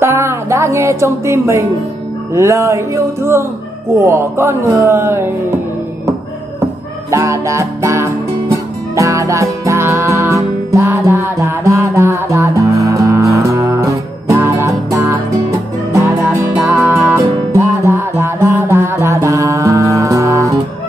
ta đã nghe trong tim mình lời yêu thương của con người đà đà đà đà đà đà đà đà đà đà đà đà đà da da da, da da da, da da da da da da da,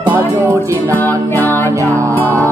có chú chim non nhỏ nhỏ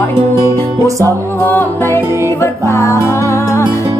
mọi người, cuộc sống hôm nay đi vất vả,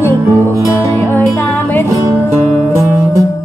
nhưng cuộc đời ơi ta mến thương.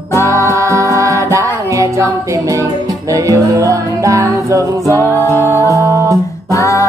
Ta đã nghe trong tim mình lời yêu thương đang rừng rỡ ta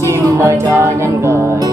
chim mời cho nhân gửi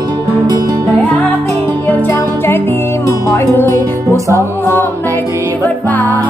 lời hát tình yêu trong trái tim mọi người cuộc sống hôm nay tuy vất vả.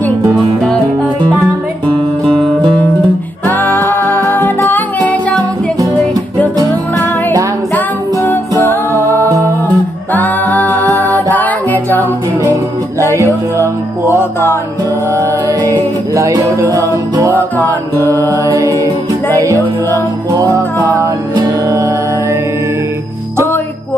Nhưng cuộc đời ơi ta mến thương ta đã nghe trong tiếng cười được tương lai đang đang mơ mơ ta đã nghe trong tim mình lời yêu thương của con người. Lời yêu thương của con người. Lời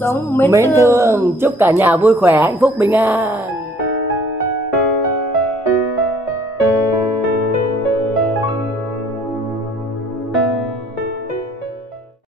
sống mến, mến thương. Chúc cả nhà vui khỏe hạnh phúc bình an